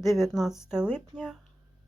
19 липня,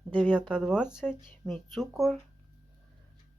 9.20, мій цукор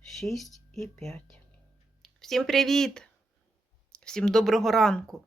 6,5. Всім привіт! Всім доброго ранку!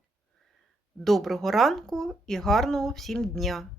Доброго ранку і гарного всім дня!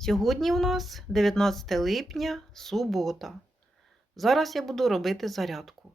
Сьогодні у нас 19 липня, субота. Зараз я буду робити зарядку.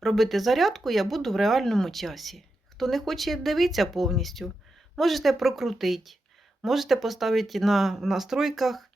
Робити зарядку я буду в реальному часі. Хто не хоче дивитися повністю, можете прокрутити. Можете поставити на настройках,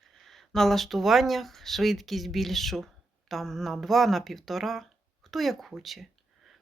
налаштуваннях швидкість більшу, там на 2, на 1,5, хто як хоче.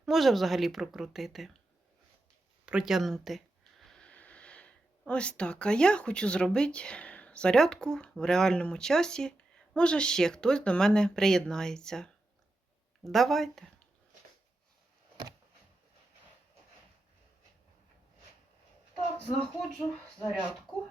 Може взагалі прокрутити, протягнути. Ось так. А я хочу зробити зарядку в реальному часі. Може, ще хтось до мене приєднається. Давайте. Так, знаходжу зарядку.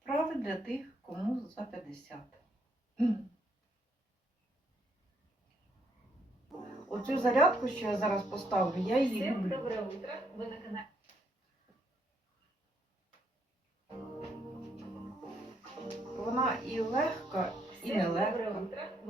Вправи для тих, кому за 50. Оцю зарядку, що я зараз поставлю, я її люблю. доброе утро. Вы на канале. Вона і легка,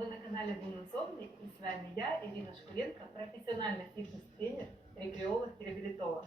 легка. утро. Вы на канале Бонусовни. И с вами я, Ирина Шкуленко, профессиональный фитнес-тренер, рекреолог и реабилитолог.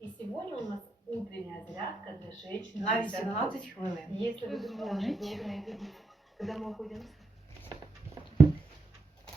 И сегодня у нас утренняя зарядка для женщин. На 50 плюс. 18 хвилин. Если вы Звонить. думаете, когда мы уходим?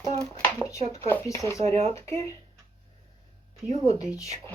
Так, дівчатка, після зарядки п'ю водичку.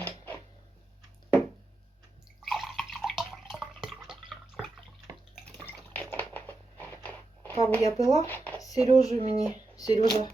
Каву я пила з Сережею мені. Сережа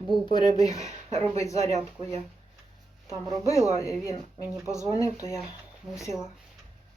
був перебив робити зарядку. Я там робила, і він мені позвонив, то я мусила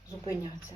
зупинятися.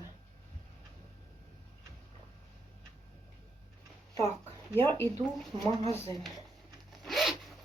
Так, я йду в магазин.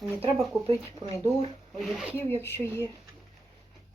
Мені треба купити помідор, огірків, якщо є.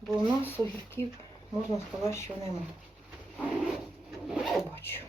Бо у нас огірків, можна сказати, що нема. Побачу.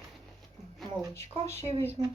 Молочка ще візьму.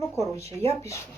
Ну, коротше, я пішла.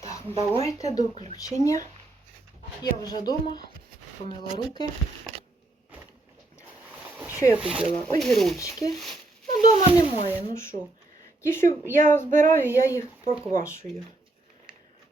Так, давайте до включення. Я вже вдома, помила руки. Що я купила? Огірочки. Ну, вдома немає, ну що. Ті, що я збираю, я їх проквашую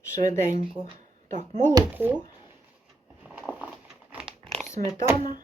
швиденько. Так, молоко, сметана,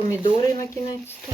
помідори на кінець.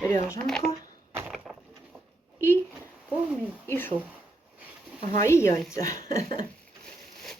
Ряжанка і помі... і що? Ага, і яйця.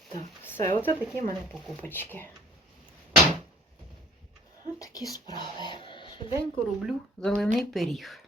Так, все, оце такі в мене покупочки. Ось такі справи. Швиденько роблю заливний пиріг.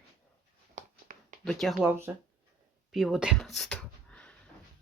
Дотягла вже пів одинадцятого.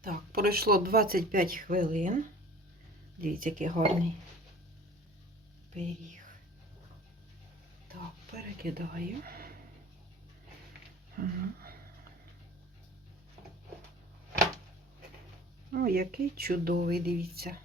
Так, пройшло 25 хвилин. Дивіться, який гарний пиріг. Так, перекидаю. Угу. О, який чудовий, дивіться.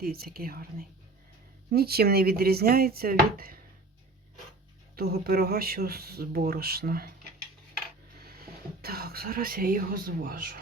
Дивіться, який гарний. Нічим не відрізняється від того пирога, що з борошна. Так, зараз я його зважу.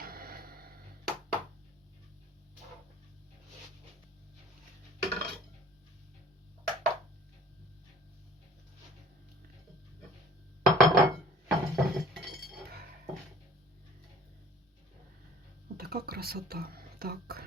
Така красота. Так,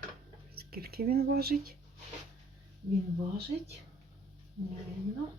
скільки він важить? Він важить, не видно,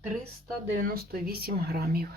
398 грамів.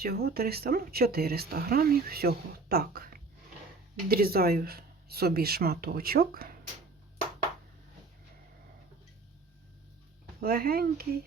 Всього 300, ну, 400 грамів всього. Так. Відрізаю собі шматочок. Легенький.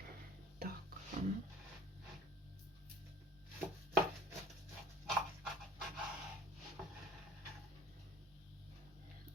Так. ну.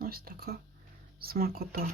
Ось така смакота.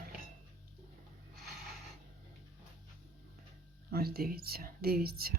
Ось дивіться, дивіться.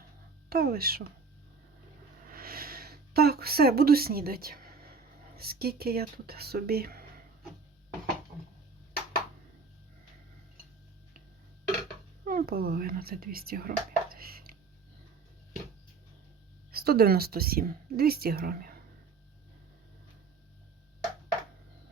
Та ви що? Так, все, буду снідати. Скільки я тут собі. Ну, половина це 200 грамів. 197, 200 грамів.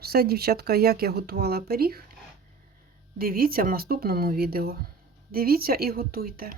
Все, дівчатка, як я готувала пиріг. Дивіться в наступному відео. Дивіться і готуйте.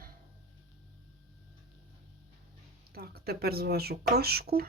Так, тепер зважу кашку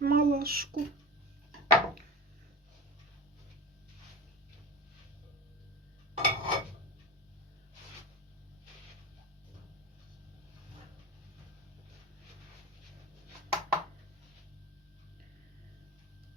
малашку.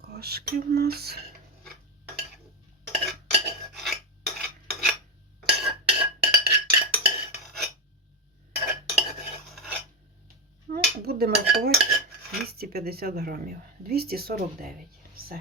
Кашки в нас. Ну, будемо рахувати 250 грамів. 249. Все.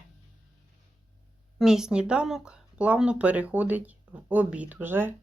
Мій сніданок плавно переходить в обід. Уже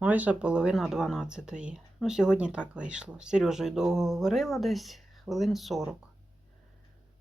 майже половина 12-ї. Ну, сьогодні так вийшло. З Сережею довго говорила десь хвилин 40,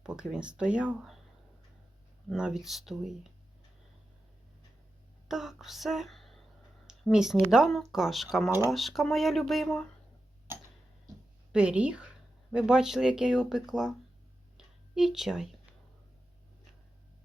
поки він стояв на відстої. Так, все. Мій сніданок, кашка, малашка моя любима. Пиріг. Ви бачили, як я його пекла. І чай.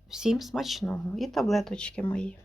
Всім смачного. І таблеточки мої.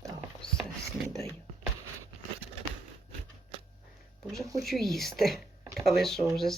Так, все, снідаю. Бо Вже хочу їсти. Та ви що вже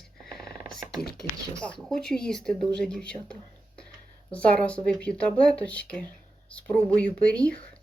скільки часу? Так, хочу їсти дуже, дівчата. Зараз вип'ю таблеточки, спробую пиріг,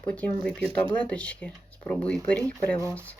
потім вип'ю таблеточки, спробую пиріг при вас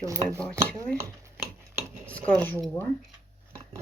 щоб ви бачили. Скажу вам.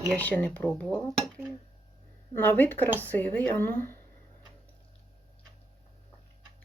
Я ще не пробувала такий. На вид красивий, а ну.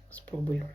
Спробую.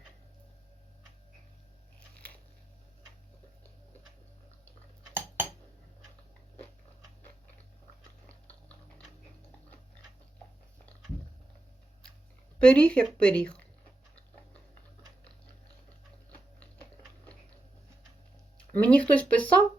Пиріг як пиріг. Мені хтось писав,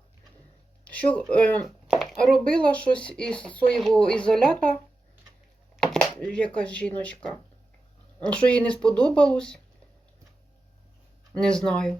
що е, робила щось із своєго ізолята, якась жіночка, що їй не сподобалось. Не знаю.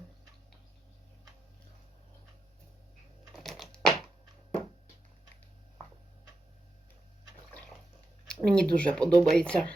Мені дуже подобається.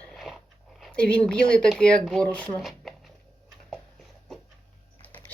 І він білий такий, як борошно.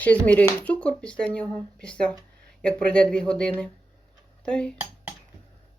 Ще зміряю цукор після нього, після як пройде 2 години. Та й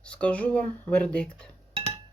скажу вам вердикт.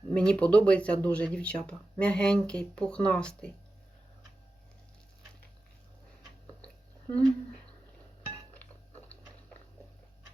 Мені подобається дуже, дівчата. М'ягенький, пухнастий.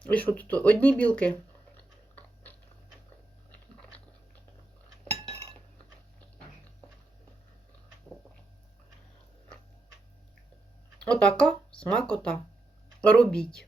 І що тут? Одні білки. Отака смакота. Робіть.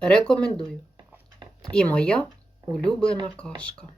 Рекомендую. І моя улюблена кашка.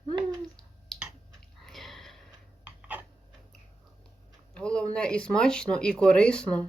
Головне і смачно, і корисно.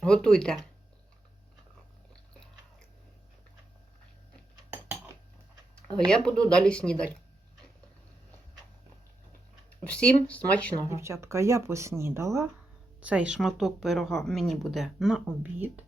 Готуйте. Я буду далі снідати. Всім смачного. Дівчатка, я поснідала. Цей шматок пирога мені буде на обід.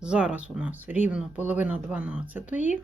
Зараз у нас рівно половина 12-ї.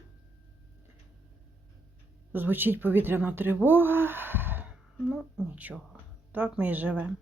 Звучить повітряна тривога. Ну, нічого. Так ми і живемо.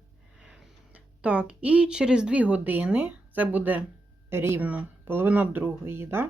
Так, і через 2 години це буде рівно половина другої, да?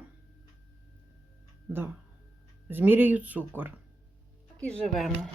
Да. Зміряю цукор. Так і живемо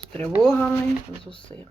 з тривогами, з усім.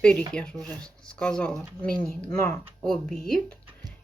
Пиріг, я ж вже сказала, мені на обід.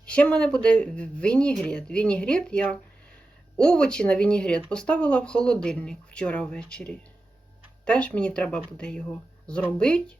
Ще в мене буде вінігрет. Вінігрет я овочі на вінігрет поставила в холодильник вчора ввечері. Теж мені треба буде його зробити,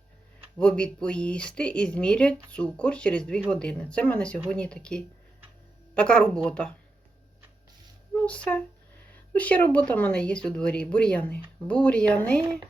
в обід поїсти і зміряти цукор через 2 години. Це в мене сьогодні такі, така робота. Ну, все. Ну, ще робота в мене є у дворі. Бур'яни. Бур'яни.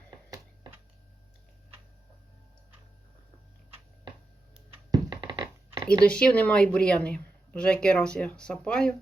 І дощів немає бур'яни. Вже який раз я сапаю.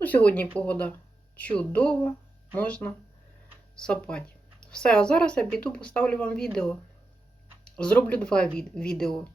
Ну, Сьогодні погода чудова, можна сапати. Все, а зараз я піду поставлю вам відео. Зроблю два відео.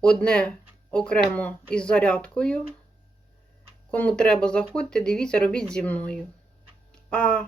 Одне окремо із зарядкою. Кому треба, заходьте, дивіться, робіть зі мною. А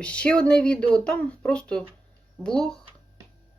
ще одне відео, там просто блог,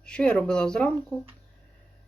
що я робила зранку.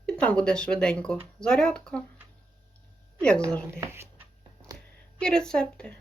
І там буде швиденько зарядка, як завжди. І рецепти.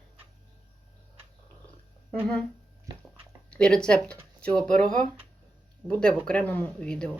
Угу. І рецепт цього пирога буде в окремому відео.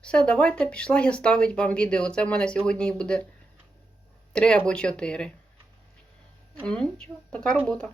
Все, давайте, пішла я ставить вам відео. Це в мене сьогодні буде три або чотири. Ну нічого, така робота.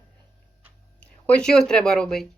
Хоч щось треба робити.